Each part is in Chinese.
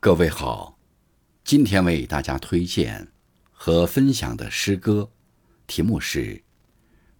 各位好，今天为大家推荐和分享的诗歌，题目是《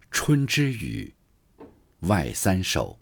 春之雨·外三首》，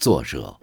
作者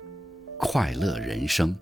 快乐人生。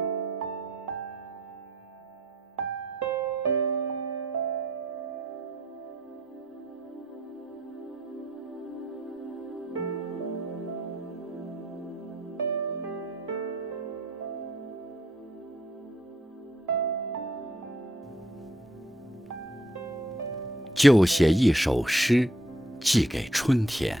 就写一首诗，寄给春天。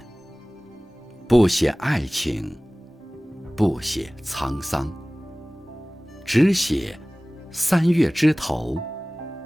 不写爱情，不写沧桑，只写三月枝头，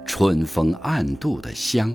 春风暗度的香。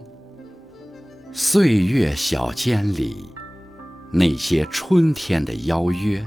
岁月小间里，那些春天的邀约，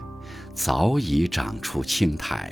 早已长出青苔。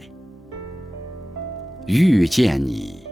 遇见你，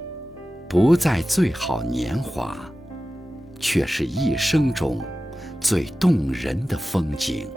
不再最好年华。却是一生中最动人的风景。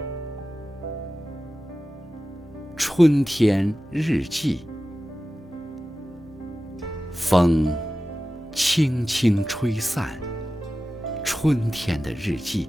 春天日记，风轻轻吹散春天的日记。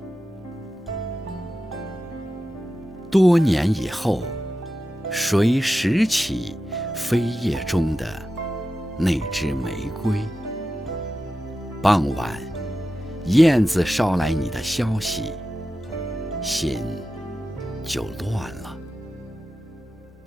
多年以后，谁拾起飞叶中的那支玫瑰？傍晚。燕子捎来你的消息，心就乱了。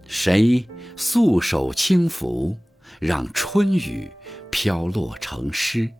谁素手轻拂，让春雨飘落成诗，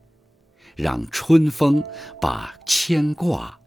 让春风把牵挂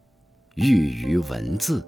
寓于文字？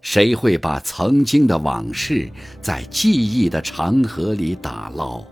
谁会把曾经的往事在记忆的长河里打捞？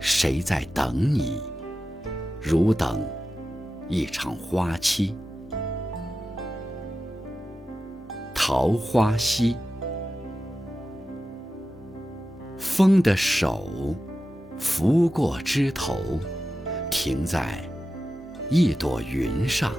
谁在等你，如等？一场花期，桃花溪，风的手拂过枝头，停在一朵云上。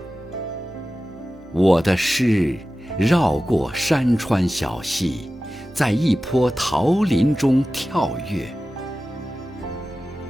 我的诗绕过山川小溪，在一坡桃林中跳跃，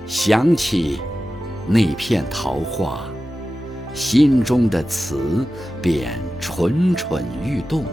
想起那片桃花。心中的词便蠢蠢欲动。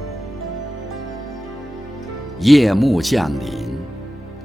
夜幕降临，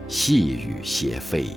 细雨斜飞。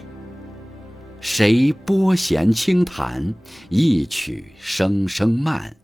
谁拨弦轻弹一曲声声慢，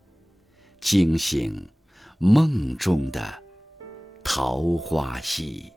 惊醒梦中的桃花溪。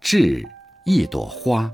致一朵花。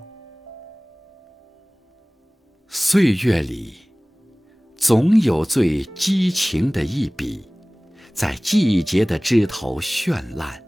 岁月里，总有最激情的一笔，在季节的枝头绚烂；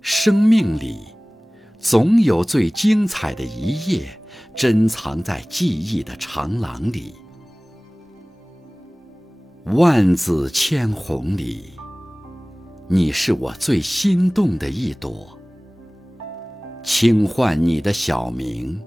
生命里，总有最精彩的一页，珍藏在记忆的长廊里。万紫千红里，你是我最心动的一朵，轻唤你的小名。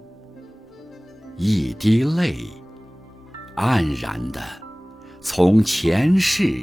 一滴泪，黯然的从前世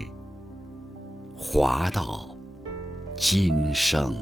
滑到今生。